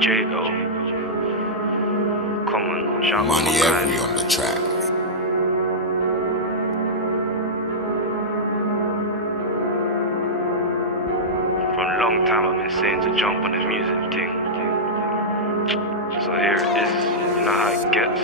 J.O. Come on, shout Money my every on the track. For a long time I've been saying to jump on this music thing. So here it is, you know how it gets.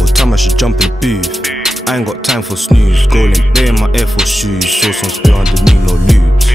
More time I should jump in the booth. I ain't got time for snooze. Golden Bay in my Air Force shoes. Saw some spill underneath, no loops.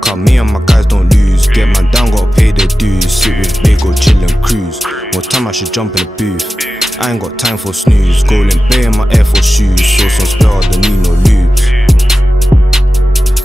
Cause me and my guys don't lose. Get man down, gotta pay the dues. Sit with big or chill and cruise. More time I should jump in the booth. I ain't got time for snooze. Golden Bay in my Air Force shoes. Saw some spill underneath, no loops.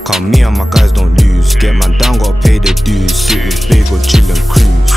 Cause me and my guys don't lose. Get man down, gotta pay the dues. Sit with big or chill and cruise.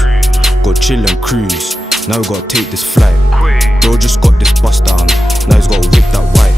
Go chill and cruise. Now we gotta take this flight. Bro just got this bust down. Now he's gotta whip that white.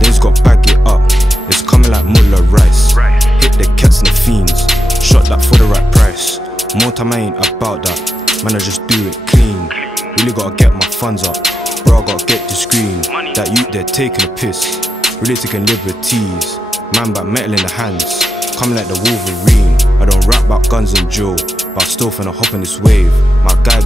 Then he's gotta bag it up. It's coming like Muller Rice. Hit the cats and the fiends. Shot that for the right price. More time I ain't about that. Man, I just do it clean. Really gotta get my funds up. Bro, I gotta get the screen. That you they're taking a piss. Really taking liberties. Man, back metal in the hands. Coming like the Wolverine. I don't rap about guns and drill. But I still finna hop in this wave. My guy,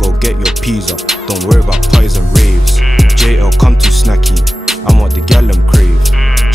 go get your peas up. Don't worry about parties and raves. JL, come too snacky. I'm what the gal them crave.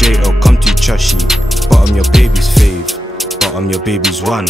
JL, come too trashy. But I'm your baby's fave. But I'm your baby's one.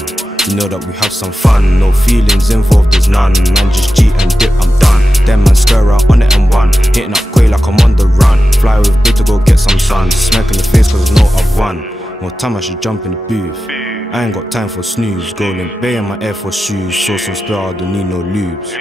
You know that we have some fun. No feelings involved, there's none. Man, just G and dip, I'm done. Them man stir around on it and one. Hitting up Quay like I'm on the run. Fly with bit to go get some sun. Smack in the face cause I know I've won. More time I should jump in the booth. I ain't got time for snooze. Golden Bay in my Air Force shoes. Saw some spell, I don't need no lubes.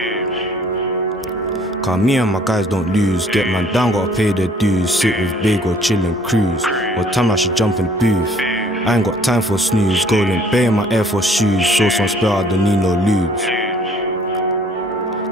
Cause me and my guys don't lose. Get man down, gotta pay their dues. Sit with big or chill and cruise. What time I should jump in the booth? I ain't got time for snooze. Golden Bay in my Air Force shoes. Saw some spell, I don't need no lubes.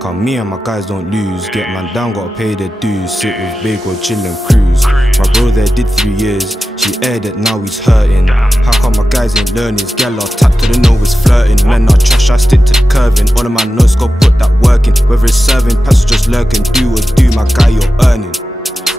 Cause me and my guys don't lose. Get man down, gotta pay their dues. Sit with big or chill and cruise. My bro there did three years. She aired it, now he's hurting. How come my guys ain't learning? His gal are tapped to the nose, flirting. Men are trash, I stick to the curving. All of my notes go put that work in. Whether it's serving, passengers lurking. Do or do, my guy, you're earning.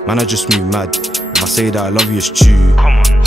Man, I just move mad. If I say that I love you, it's true.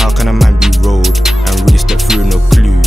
How can a man be rolled and really step through no clue?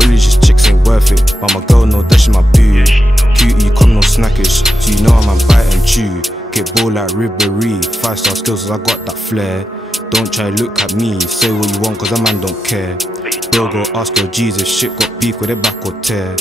All these just chicks ain't worth it, but my girl know that she my boo. Snackish, so you know I'm a bite and chew. Get ball like Ribery, five star skills, cause I got that flair. Don't try to look at me, say what you want, cause a man don't care. Bro, go ask your Jesus, shit got beef with it back or tear.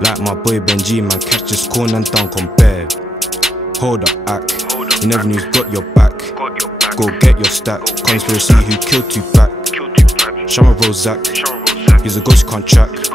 Like my boy Benji, man, catch this corner and don't compare. Hold up, act. You never knew got your back. Go get your stack. Conspiracy who killed. You back. Shama bro Zach. He's a ghost contract.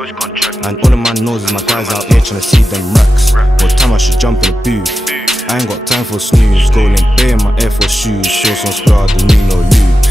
And all the man knows is my guys out here tryna see them racks. What time I should jump in the booth? I ain't got time for snooze. Golden Bay in my Air Force shoes. Show some don't need no lose.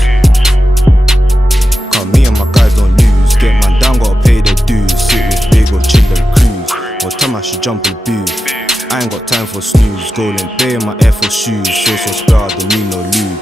Cause me and my guys don't lose. Get man down, gotta pay their dues. Sit with big or chill and cruise. What time I should jump in the booth? I ain't got time for snooze. Golden Bay in my Air Force shoes. Show some don't need no lose.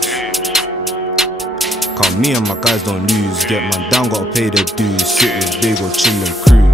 Cause me and my guys don't lose. Get man down, gotta pay their dues. Sit with big or chill and cruise.